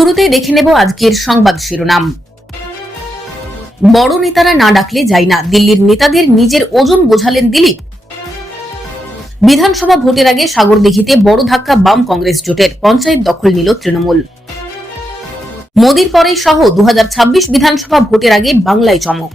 শুরুতেই দেখে নেব আজকের সংবাদ শিরোনাম। বড় নেতারা না ডাকলে যায় না, দিল্লির নেতাদের নিজের ওজন বোঝালেন দিলীপ। বিধানসভা ভোটের আগে সাগরদিঘিতে বড় ধাক্কা বাম কংগ্রেস জোটের, পঞ্চায়েত দখল নিল তৃণমূল। মোদির পরে সহ দু হাজার ছাব্বিশ বিধানসভা ভোটের আগে বাংলায় চমক।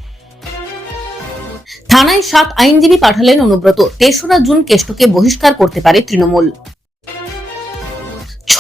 থানায় সাত আইনজীবী পাঠালেন অনুব্রত, তেসরা জুন কেষ্টকে বহিষ্কার করতে পারে তৃণমূল।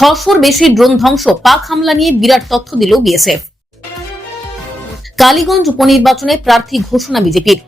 ছশোর বেশি ড্রোন ধ্বংস, পাক হামলা নিয়ে বিরাট তথ্য দিল বিএসএফ। কালীগঞ্জ উপনির্বাচনে প্রার্থী ঘোষণা বিজেপির।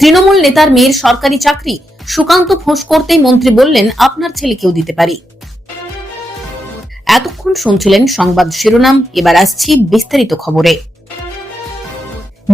তৃণমূল নেতার মেয়ের সরকারি চাকরি, সুকান্ত ফোঁস করতেই মন্ত্রী বললেন, আপনার ছেলেকেও দিতে পারি। এতক্ষণ শুনছিলেন সংবাদ শিরোনাম, এবার আসছি বিস্তারিত খবরে।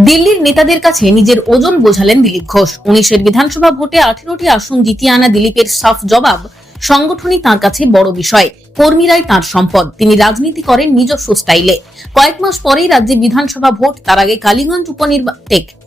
দিল্লির নেতাদের কাছে নিজের ওজন বোঝালেন দিলীপ ঘোষ। উনিশের বিধানসভা ভোটে আঠেরোটি আসন জিতিয়ে আনা দিলীপের সাফ জবাব সংগঠনই তার কাছে বড় বিষয়। কর্মীরাই তার সম্পদ। তিনি রাজনীতি করেন নিজস্ব স্টাইলে। কয়েক মাস পরেই রাজ্যে বিধানসভা ভোট, তার আগে কালীগঞ্জ উপনির্বাচন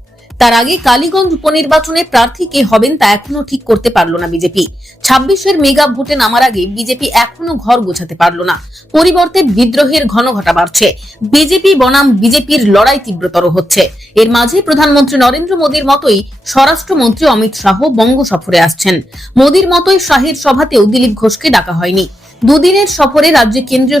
তার আগে কালীগঞ্জ উপনির্বাচনে প্রার্থী কে হবেন তা এখনও ঠিক করতে পারল না বিজেপি। ছাব্বিশের মেগা ভোটে নামার আগে বিজেপি এখনও ঘর গোছাতে পারল না। পরিবর্তে বিদ্রোহের ঘন ঘটা বাড়ছে। বিজেপি বনাম বিজেপির লড়াই তীব্রতর হচ্ছে। এর মাঝে প্রধানমন্ত্রী নরেন্দ্র মোদীর মতোই স্বরাষ্ট্রমন্ত্রী অমিত শাহ বঙ্গ সফরে আসছেন। মোদীর মতোই শাহের সভাতেও দিলীপ ঘোষকে ডাকা হয়নি। দুদিনের সফরে রাজ্যে কেন্দ্রীয়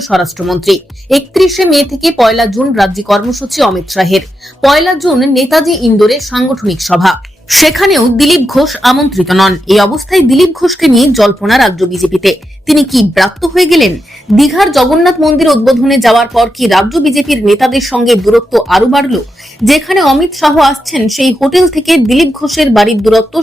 স্বরাষ্ট্রমন্ত্রী। একত্রিশে মে থেকে পয়লা জুন রাজ্যে কর্মসূচি অমিত শাহের। পয়লা জুন নেতাজি ইন্দোরে সাংগঠনিক সভা। সেখানেও দিলীপ ঘোষ আমন্ত্রিত নন। এই অবস্থায় দিলীপ ঘোষকে নিয়ে জল্পনা রাজ্য বিজেপিতে। তিনি কি ব্রাত্য হয়ে গেলেন? দীঘার জগন্নাথ মন্দির উদ্বোধনে যাওয়ার পর কি রাজ্য বিজেপির নেতাদের সঙ্গে দূরত্ব আরও বাড়ল? যেখানে অমিত শাহ আসছেন, সেই হোটেল থেকে দিলীপ ঘোষের বাড়ির দূরত্ব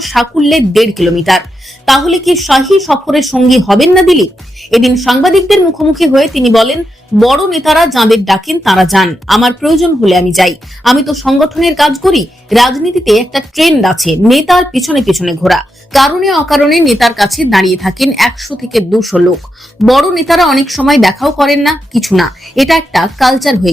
সাকুল্যে দেড় কিলোমিটার। তাহলে কি শাহী সফরের সঙ্গী হবেন না দিলীপ? এদিন সাংবাদিকদের মুখোমুখি হয়ে তিনি বলেন, বড় নেতারা যাঁদের ডাকেন তারা যান। আমার প্রয়োজন হলে আমি যাই। আমি তো সংগঠনের কাজ করি, রাজনীতিতে একটা ট্রেন্ড আছে, নেতার পিছনে পিছনে ঘোরা। কারণে অকারণে নেতার কাছে দাঁড়িয়ে থাকেন একশো থেকে দুশো লোক। বড় নেতারা অনেক সময় দেখাও করেন না, কিছু না। এটা একটা কালচার হয়ে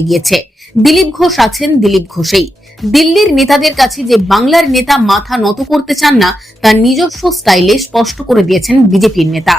গিয়েছে। দিলীপ ঘোষ আছেন দিলীপ ঘোষেই। দিল্লির নেতাদের কাছে যে বাংলার নেতা মাথা নত করতে চান না, তার নিজস্ব স্টাইলে স্পষ্ট করে দিয়েছেন বিজেপির নেতা।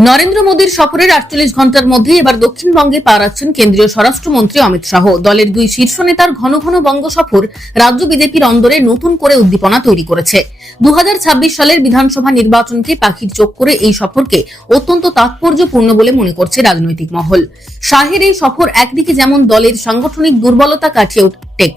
নরেন্দ্র মোদীর সফরের আটচল্লিশ ঘণ্টার মধ্যে এবার দক্ষিণবঙ্গে পা রাখছেন কেন্দ্রীয় স্বরাষ্ট্রমন্ত্রী অমিত শাহ। দলের দুই শীর্ষ নেতার ঘন ঘন বঙ্গ সফর রাজ্য বিজেপির অন্দরে নতুন করে উদ্দীপনা তৈরি করেছে। দু হাজার ছাব্বিশ সালের বিধানসভা নির্বাচনকে পাখির চোখ করে এই সফরকে অত্যন্ত তাৎপর্যপূর্ণ বলে মনে করছে রাজনৈতিক মহল। শাহের এই সফর একদিকে যেমন দলের সাংগঠনিক দুর্বলতা কাটিয়ে টেক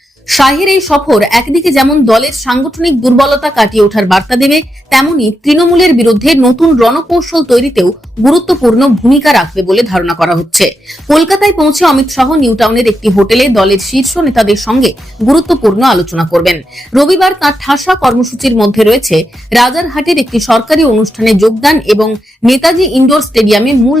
শাহের এই সফর একদিকে যেমন দলের সাংগঠনিক দুর্বলতা কাটিয়ে ওঠার বার্তা দেবে, তেমনি তৃণমূলের বিরুদ্ধে নতুন রণকৌশল তৈরিতেও গুরুত্বপূর্ণ ভূমিকা রাখবে বলে ধারণা করা হচ্ছে। কলকাতায় পৌঁছে অমিত শাহ নিউটাউনের একটি হোটেলে দলের শীর্ষ নেতাদের সঙ্গে গুরুত্বপূর্ণ আলোচনা করবেন। রবিবার তাঁর ঠাসা কর্মসূচির মধ্যে রয়েছে রাজারহাটের একটি সরকারি অনুষ্ঠানে যোগদান এবং নেতাজি ইন্ডোর স্টেডিয়ামে মূল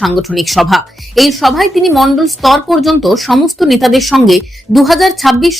সাংগঠনিক সভা। এই সভায় তিনি মণ্ডল স্তর পর্যন্ত সমস্ত নেতাদের সঙ্গে দু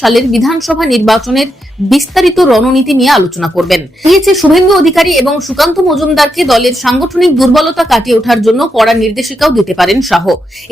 সালের বিধানসভা নির্বাচনের বিস্তারিত রণনীতি নিয়ে আলোচনা করবেন। দিয়েছে শুভেন্দু অধিকারী এবং সুকান্ত মজুমদারকে দলের সাংগঠনিক দুর্বলতা কাটিয়ে ওঠার জন্য কড়া নির্দেশিকাও দিতে পারেন শাহ।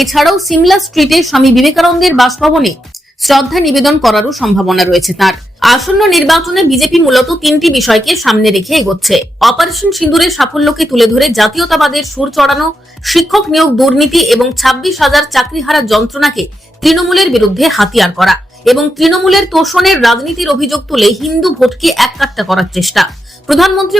এছাড়াও সিমলা স্ট্রিটে স্বামী বিবেকানন্দের বাসভবনে শ্রদ্ধা নিবেদন করারও সম্ভাবনা রয়েছে তার। আসন্ন নির্বাচনে বিজেপি মূলত তিনটি বিষয়কে সামনে রেখে এগোচ্ছে। অপারেশন সিন্দুরের সাফল্যকে তুলে ধরে জাতীয়তাবাদের সুর চড়ানো, শিক্ষক নিয়োগ দুর্নীতি এবং ছাব্বিশ হাজার চাকরিহারা যন্ত্রণাকে তৃণমূলের বিরুদ্ধে হাতিয়ার করা এবং তৃণমূলের তোষণের রাজনীতির অভিযোগ তুলে হিন্দু ভোটকে এককাট্টা করার চেষ্টা। প্রধানমন্ত্রী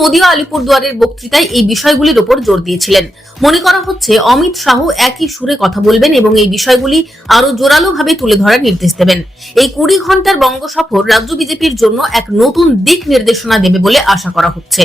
মোদীও আলিপুরদুয়ারের বক্তৃতায় এই বিষয়গুলির ওপর জোর দিয়েছিলেন। মনে করা হচ্ছে, অমিত শাহ একই সুরে কথা বলবেন এবং এই বিষয়গুলি আরও জোরালো ভাবে তুলে ধরার নির্দেশ দেবেন। এই কুড়ি ঘণ্টার বঙ্গ সফর রাজ্য বিজেপির জন্য এক নতুন দিক নির্দেশনা দেবে বলে আশা করা হচ্ছে।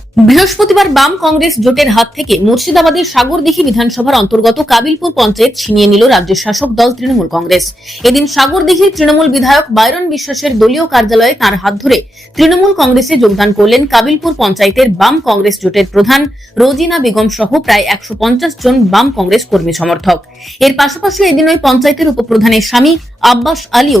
বৃহস্পতিবার বাম কংগ্রেস জোটের হাত থেকে মুর্শিদাবাদের সাগরদিঘি বিধানসভার অন্তর্গত কাবিলপুর পঞ্চায়েত ছিনিয়ে নিল রাজ্যের শাসক দল তৃণমূল কংগ্রেস। এদিন সাগরদিঘির তৃণমূল বিধায়ক বাইরন বিশ্বাসের দলীয় কার্যালয়ে তার হাত ধরে তৃণমূল কংগ্রেসে যোগদান করলেন কাবিলপুর পঞ্চায়েতের বাম কংগ্রেস জোটের প্রধান রোজিনা বেগম সহ প্রায় একশো পঞ্চাশ জন বাম কংগ্রেস কর্মী সমর্থক। এর পাশাপাশি এদিন ওই পঞ্চায়েতের উপপ্রধানের স্বামী আব্বাস আলীও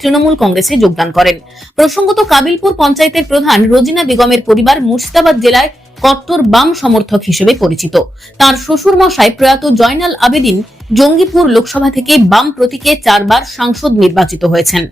তৃণমূল কংগ্রেসে যোগদান করেন। প্রসঙ্গত কাবিলপুর পঞ্চায়েতের প্রধান রোজিনা বেগমের পরিবার মুর্শিদাবাদ জেলায় কট্টর বাম সমর্থক হিসেবে পরিচিত। তার শ্বশুর মশাই প্রয়াত জয়নাল আবেদিন জঙ্গিপুর লোকসভা থেকে বাম প্রতীকে চারবার সাংসদ নির্বাচিত হয়েছেন।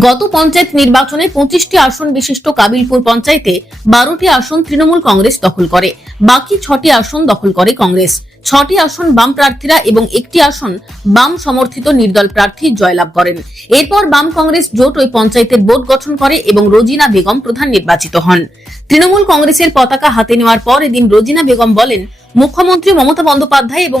গত পঞ্চায়েত নির্বাচনে পঁচিশটি আসন বিশিষ্ট কাবিলপুর পঞ্চায়েতে বারোটি আসন তৃণমূল কংগ্রেস দখল করে, বাকি ছটি আসন দখল করে কংগ্রেস। ছটি আসন বাম প্রার্থীরা এবং একটি আসন বাম সমর্থিত নির্দল প্রার্থী জয়লাভ করেন। এরপর বাম কংগ্রেস জোট ওই পঞ্চায়েতের বোর্ড গঠন করে এবং রোজিনা বেগম প্রধান নির্বাচিত হন। তৃণমূল কংগ্রেসের পতাকা হাতে নেওয়ার পর এদিন রোজিনা বেগম বলেন, মুখ্যমন্ত্রী মমতা বন্দ্যোপাধ্যায় এবং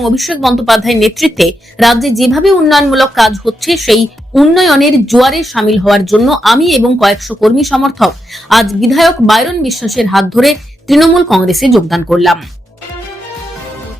অভিষেক বন্দ্যোপাধ্যায়ের নেতৃত্বে রাজ্যে যেভাবে উন্নয়নমূলক কাজ হচ্ছে, সেই উন্নয়নের জোয়ারে সামিল হওয়ার জন্য আমি এবং কয়েকশো কর্মী সমর্থক আজ বিধায়ক বাইরন বিশ্বাসের হাত ধরে তৃণমূল কংগ্রেসে যোগদান করলাম।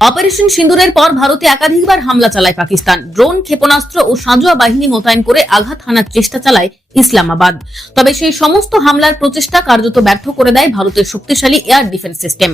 অপারেশন সিন্দুরের পর ভারতে একাধিকবার হামলা চালায় পাকিস্তান। ড্রোন, ক্ষেপণাস্ত্র ও সাঁজোয়া বাহিনী মোতায়েন করে আঘাত হানার চেষ্টা চালায় ইসলামাবাদ। তবে সেই সমস্ত হামলার প্রচেষ্টা কার্যত ব্যর্থ করে দেয় ভারতের শক্তিশালী air defence system.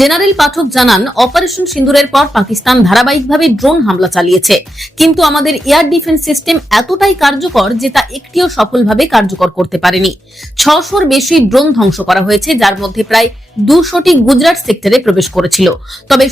General Pathak জানান, অপারেশন সিন্দুরের পর পাকিস্তান ধারাবাহিকভাবে ড্রোন হামলা চালিয়েছে। কিন্তু আমাদের এয়ার ডিফেন্স সিস্টেম এতটাই কার্যকর যে তা একটিও সফলভাবে কার্যকর করতে পারেনি। ছশোর বেশি ড্রোন ধ্বংস করা হয়েছে, যার মধ্যে প্রায় দুশোটি গুজরাট সেক্টরে প্রবেশ করেছিল। তবে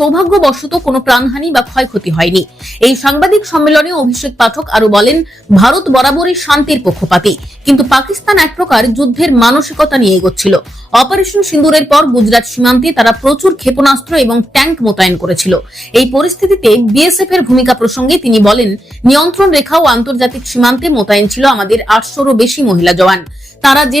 সৌভাগ্যবশত কোনো প্রাণহানি বা ক্ষয়ক্ষতি হয়নি। এই সাংবাদিক সম্মেলনে অভিষেক পাঠক আরও বলেন, ভারত বরাবরই শান্তির পক্ষপাতী। কিন্তু পাকিস্তান এক প্রকার যুদ্ধের মানসিকতা নিয়ে এগোচ্ছিল। অপারেশন সিন্দুরের পর গুজরাট সীমান্তে তারা প্রচুর ক্ষেপণাস্ত্র এবং ট্যাঙ্ক মোতায়েন করেছিল। এই পরিস্থিতিতে বিএসএফ এর ভূমিকা প্রসঙ্গে তিনি বলেন, নিয়ন্ত্রণ রেখা ও আন্তর্জাতিক সীমান্তে মোতায়েন ছিল আমাদের আটশোরও বেশি মহিলা জওয়ান। তারা যে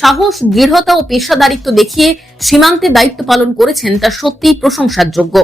সাহস, দৃঢ়তা ও পেশাদারিত্ব দেখিয়ে সীমান্তে দায়িত্ব পালন করেছেন তা সত্যিই প্রশংসার যোগ্য।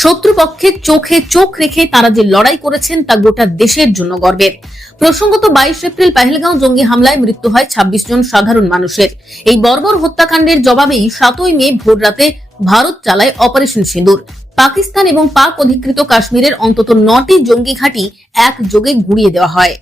শত্রুপক্ষের চোখে চোখ রেখে তারা যে লড়াই করেছেন তা গোটা দেশের জন্য গর্বের। প্রসঙ্গত বাইশ এপ্রিল পেহেলগাঁও জঙ্গি হামলায় মৃত্যু হয় ২৬ জন সাধারণ মানুষের। এই বর্বর হত্যাকাণ্ডের জবাবেই সাতই মে ভোর রাতে ভারত চালায় অপারেশন সিঁদুর। পাকিস্তান এবং পাক অধিকৃত কাশ্মীরের অন্তত নটি জঙ্গি ঘাঁটি একযোগে গুড়িয়ে দেওয়া হয়।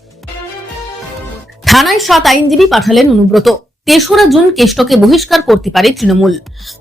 থানায় সাত আইনজীবী পাঠালেন অনুব্রত। তেসরা জুন কেষ্টকে বহিষ্কার করতে পারে তৃণমূল।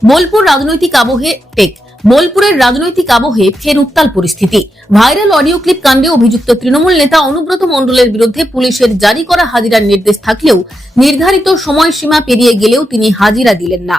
বোলপুর রাজনৈতিক আবহে টেক। বোলপুরের রাজনৈতিক আবহে ফের উত্তাল পরিস্থিতি। ভাইরাল অডিও ক্লিপ কাণ্ডে অভিযুক্ত তৃণমূল নেতা অনুব্রত মণ্ডলের বিরুদ্ধে পুলিশের জারি করা হাজিরার নির্দেশ থাকলেও নির্ধারিত সময়সীমা পেরিয়ে গেলেও তিনি হাজিরা দিলেন না।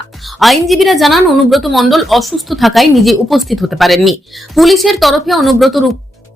আইনজীবীরা জানান, অনুব্রত মণ্ডল অসুস্থ থাকায় নিজে উপস্থিত হতে পারেননি। পুলিশের তরফে অনুব্রত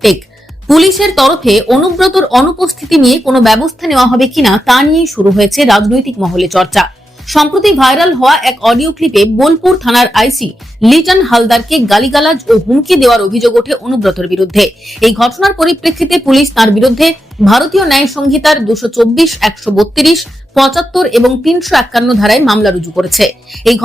টেক। পুলিশের তরফে অনুব্রতর অনুপস্থিতি নিয়ে কোনো ব্যবস্থা নেওয়া হবে কিনা তা নিয়েই শুরু হয়েছে রাজনৈতিক মহলে চর্চা। সম্প্রতি ভাইরাল হওয়া এক অডিও ক্লিপে বোলপুর থানার আইসি লিটন হালদারকে গালিগালাজ ও হুমকি দেওয়ার অভিযোগ ওঠে অনুব্রতর বিরুদ্ধে। এই ঘটনার পরিপ্রেক্ষিতে পুলিশ তার বিরুদ্ধে ভারতীয় ন্যায় সংহিতার দুশো চব্বিশ, একশো বত্রিশ পঁচাত্তর এবং তিনশো একান্ন ধারায় মামলা রুজু করেছে। এই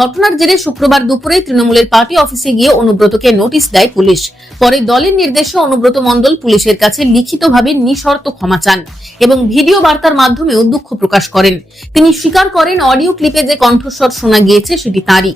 ঘটনার জেরে শুক্রবার দুপুরে তৃণমূলের পার্টি অফিসে গিয়ে অনুব্রতকে নোটিশ দেয় পুলিশ। পরে দলের নির্দেশে অনুব্রত মণ্ডল পুলিশের কাছে লিখিতভাবে নিঃশর্ত ক্ষমা চান এবং ভিডিও বার্তার মাধ্যমেও দুঃখ প্রকাশ করেন। তিনি স্বীকার করেন, অডিও ক্লিপে যে কণ্ঠস্বর শোনা গিয়েছে সেটি তাঁরই।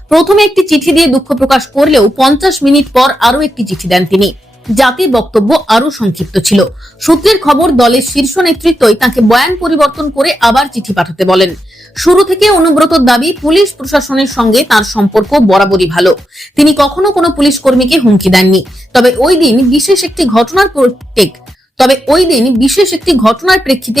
প্রথমে একটি চিঠি দিয়ে দুঃখ প্রকাশ করলেও পঞ্চাশ মিনিট পর আরও একটি চিঠি দেন তিনি। যাতে বক্তব্য আরও সংক্ষিপ্ত ছিল। সূত্রের খবর, দলের শীর্ষ নেতৃত্বই তাকে বয়ান পরিবর্তন করে আবার চিঠি পাঠাতে বলেন। শুরু থেকে অনুব্রত দাবি, পুলিশ প্রশাসনের সঙ্গে তার সম্পর্ক বরাবরই ভালো। তিনি কখনো কোনো পুলিশ কর্মীকে হুমকি দেননি। তবে ওই দিন বিশেষ একটি ঘটনার টেক তবে ওই দিন বিশেষ একটি ঘটনার প্রেক্ষিতে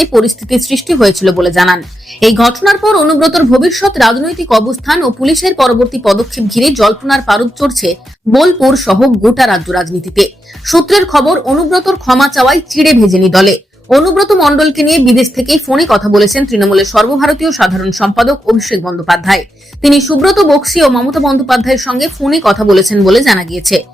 পরিস্থিতির সৃষ্টি হয়েছিল বলে জানান। এই ঘটনার পর অনুব্রতর ভবিষ্যৎ রাজনৈতিক অবস্থান ও পুলিশের পরবর্তী পদক্ষেপ ঘিরে জল্পনার পারদ চড়ছে বোলপুর সহ গোটা রাজ্য রাজনীতিতে। সূত্রের খবর, অনুব্রতর ক্ষমা চাওয়ায় চিড়ে ভেজেনি দলে। অনুব্রত মণ্ডলকে নিয়ে বিদেশ থেকেই ফোনে কথা বলেছেন তৃণমূলের সর্বভারতীয় সাধারণ সম্পাদক অভিষেক বন্দ্যোপাধ্যায়। তিনি সুব্রত বক্সি ও মমতা বন্দ্যোপাধ্যায়ের সঙ্গে ফোনে কথা বলেছেন বলে জানা গিয়েছে।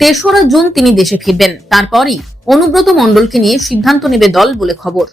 তেসরা জুন তিনি দেশে ফিরবেন। তারপরই অনুব্রত মণ্ডলকে নিয়ে সিদ্ধান্ত নেবে দল বলে খবর।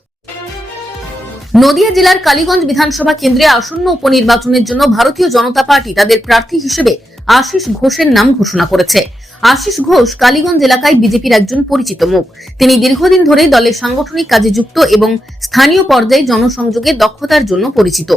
নদিয়া জেলার কালীগঞ্জ বিধানসভা কেন্দ্রে আসন্ন উপনির্বাচনের জন্য ভারতীয় জনতা পার্টি তাদের প্রার্থী হিসেবে আশিস ঘোষের নাম ঘোষণা করেছে। আশিস ঘোষ কালীগঞ্জ এলাকায় বিজেপির একজন পরিচিত মুখ। তিনি দীর্ঘদিন ধরে দলের সাংগঠনিক কাজে যুক্ত এবং স্থানীয় পর্যায়ে জনসংযোগে দক্ষতার জন্য পরিচিত।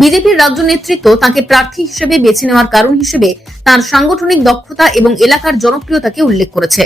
বিজেপির রাজ্য নেতৃত্ব তাকে প্রার্থী হিসেবে বেছে নেওয়ার কারণ হিসেবে তার সাংগঠনিক দক্ষতা এবং এলাকার জনপ্রিয়তাকে উল্লেখ করেছে।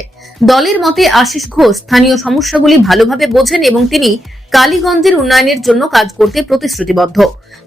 দলের মতে আশিস ঘোষ স্থানীয় সমস্যাগুলি ভালোভাবে বোঝেন এবং তিনি কালীগঞ্জের উন্নয়নের জন্য কাজ করতে প্রতিশ্রুতিবদ্ধ।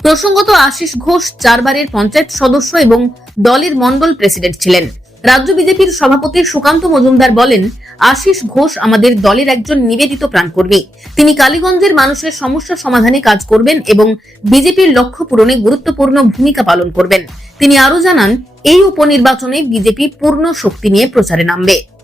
প্রসঙ্গত আশিস ঘোষ চারবারের পঞ্চায়েত সদস্য এবং দলের মন্ডল প্রেসিডেন্ট ছিলেন। রাজ্য বিজেপির সভাপতি সুকান্ত মজুমদার বলেন, আশিস ঘোষ আমাদের দলের একজন নিবেদিত প্রাণকর্মী। তিনি কালীগঞ্জের মানুষের সমস্যা সমাধানে কাজ করবেন এবং বিজেপির লক্ষ্য পূরণে গুরুত্বপূর্ণ ভূমিকা পালন করবেন। তিনি আরও জানান, এই উপনির্বাচনে বিজেপি পূর্ণ শক্তি নিয়ে প্রচারে নামবে।